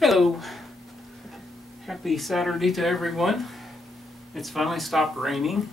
Hello. Happy Saturday to everyone. It's finally stopped raining.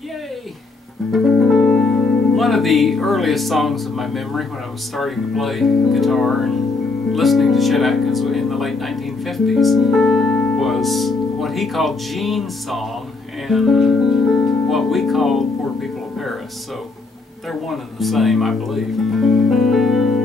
Yay! One of the earliest songs of my memory when I was starting to play guitar and listening to Chet Atkins in the late 1950s was what he called Jean's song and what we called Poor People of Paris. So they're one and the same, I believe.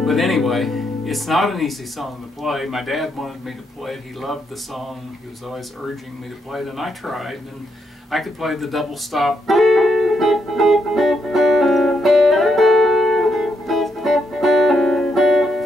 But anyway, it's not an easy song to play. My dad wanted me to play it. He loved the song. He was always urging me to play it, and I tried. And I could play the double stop. Of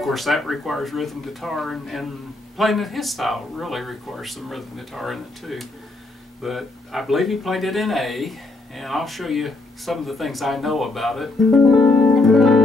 course, that requires rhythm guitar, and, and playing it his style really requires some rhythm guitar in it too. But I believe he played it in A, and I'll show you some of the things I know about it.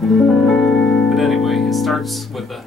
But anyway, it starts with the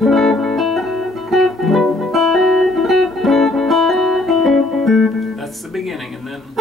that's the beginning and then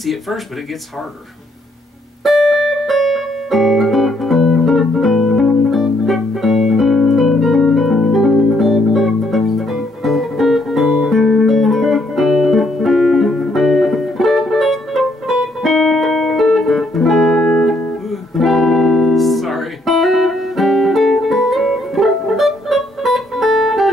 easy at first, but it gets harder.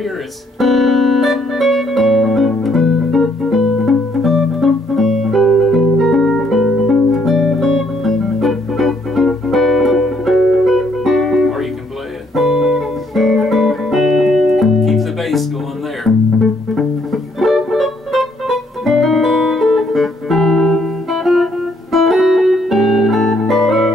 disappears.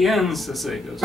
igen så it goes.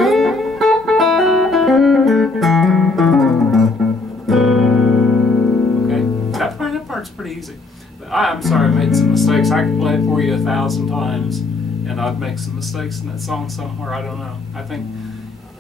Okay, that part, that part's pretty easy. But I, am sorry I made some mistakes. I could play it for you a thousand times and I'd make some mistakes in that song somewhere. I don't know. I think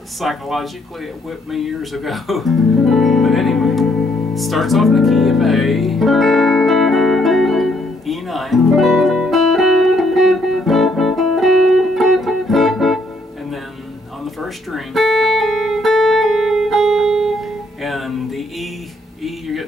psychologically it whipped me years ago. but anyway, starts off in the key of A, E9.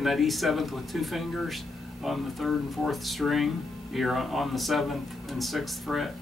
That E seventh with two fingers on the third and fourth string. You're on- the seventh and sixth fret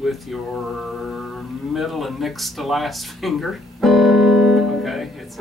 with your middle and next to last finger. Okay, it's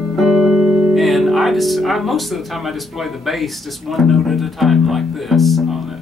and I just I most of the time I just play the bass just one note at a time like this on it.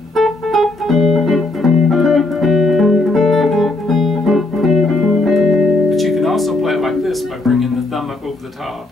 This by bringing the thumb up over the top.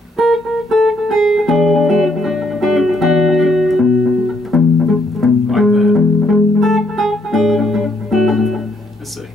Like that. Let's see.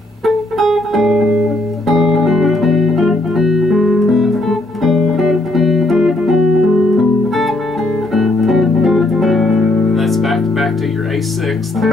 And that's back back to your A sixth. And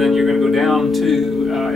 then you're going to go down to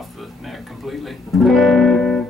off the neck completely. You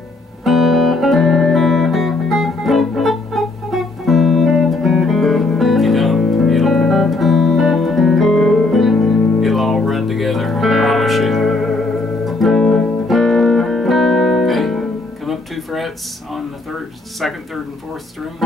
don't, it'll, it'll all run together, I promise you. Okay, come up two frets on the third, second, third, and fourth string.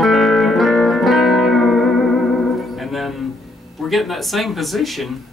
And then we're getting that same position,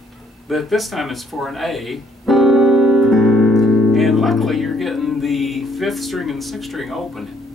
but this time it's for an A. Luckily you're getting the fifth string and sixth string open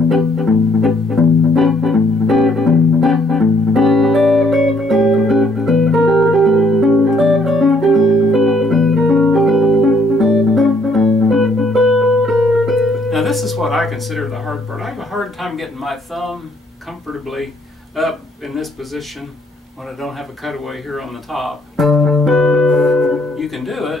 I have a hard time getting my thumb comfortably up in this position when I don't have a cutaway here on the top. You can do it.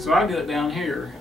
So I do it down here.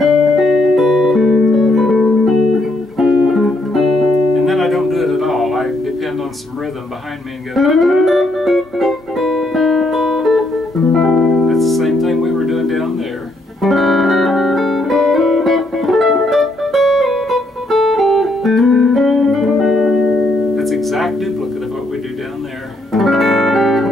And then I don't do it at all. I depend on some rhythm behind me and go.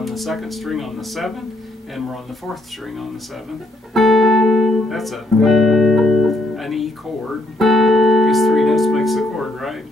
On the second string on the seventh, and we're on the fourth string on the seventh. That's a an E chord. I guess three notes makes a chord, right?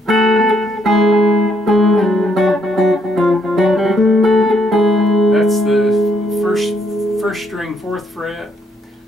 That's the first first string fourth fret,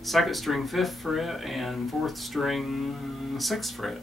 second string fifth fret, and fourth string sixth fret.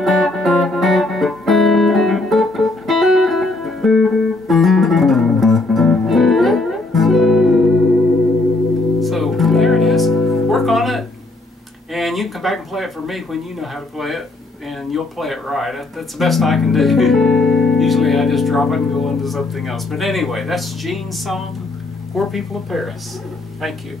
Can play it for me when you know how to play it, and you'll play it right. That's the best I can do. Usually I just drop it and go into something else. But anyway, that's Jean's song, Poor People of Paris. Thank you.